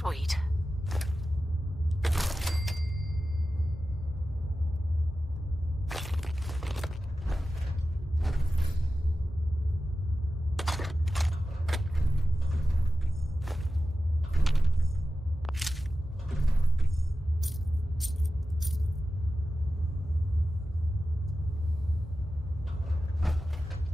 Sweet.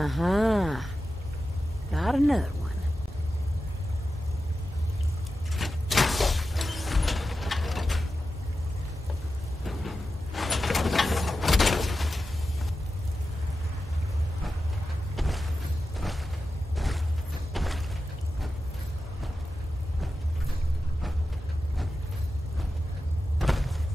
Uh huh. Got another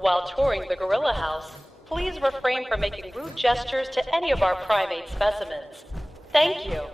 While touring the Gorilla House, please refrain from making rude gestures to any of our primate specimens. Thank you.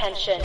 Attention.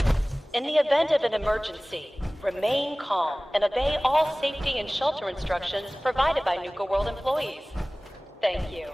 In the event of an emergency, remain calm and obey all safety and shelter instructions provided by Nuka World employees. Thank you.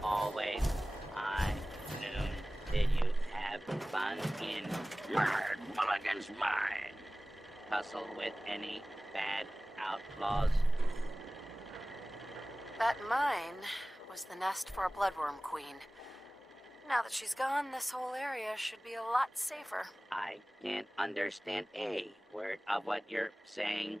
That she's gone, this whole area should be a lot safer. I can't understand a word of what you're saying,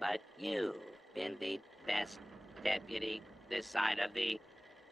but you've been the best deputy this side of the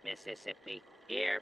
Mississippi. Here,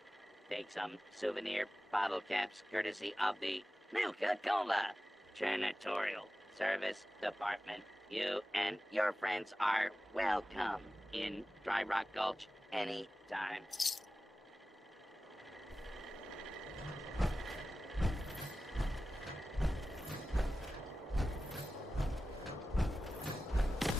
take some souvenir bottle caps courtesy of the Nuka Cola Janitorial Service Department. You and your friends are welcome in Dry Rock Gulch anytime.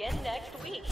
Again next week.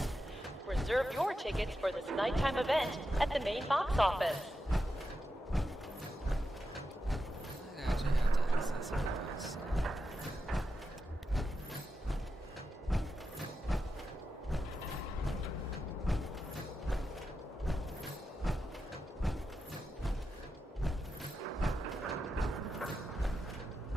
Reserve your tickets for this nighttime event at the main box office.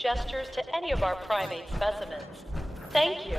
Gestures to any of our primate specimens. Thank you.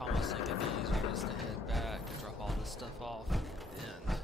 Almost think it'd be easier just to head back and drop all this stuff off at the end.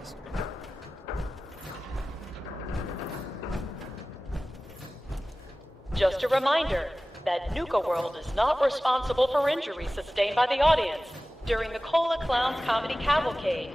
Just- Just a reminder that Nuka World is not responsible for injuries sustained by the audience during the Cola Clowns Comedy Cavalcade.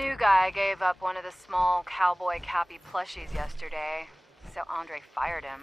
New guy gave up one of the small cowboy cappy plushies yesterday, so Andre fired him.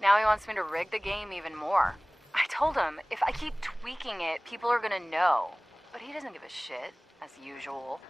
Now he wants me to rig the game even more. I told him if I keep tweaking it, people are gonna know. But he doesn't give a shit, as usual.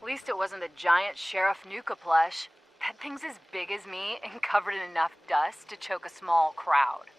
At least it wasn't the giant Sheriff Nuka plush. That thing's as big as me and covered in enough dust to choke a small crowd.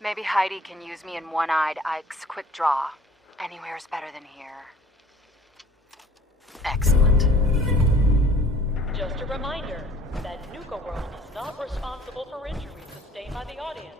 Maybe Heidi can use me in one eyed Ike's quick draw. Anywhere's better than here. Just a reminder that Nuka World is not responsible for injuries sustained by the audience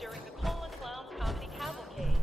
during the Clowns Comedy Cavalcade.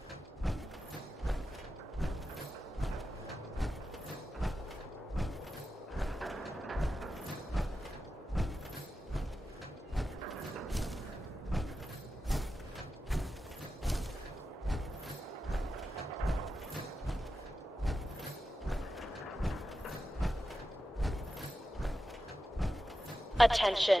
Attention.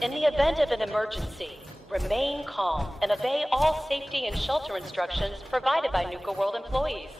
In the event of an emergency, remain calm and obey all safety and shelter instructions provided by Nuka World employees.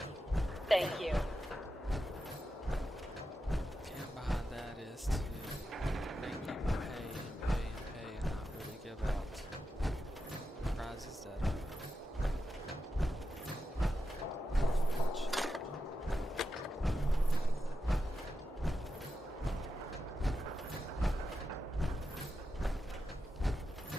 Thank you.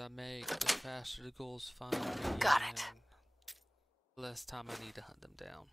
I make, the faster the ghouls find me. Got it. the less time I need to hunt them down.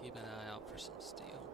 Keep an eye out for some steel.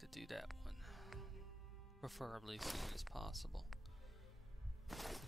To do that one. Preferably as soon as possible.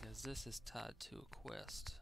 Because this is tied to a quest.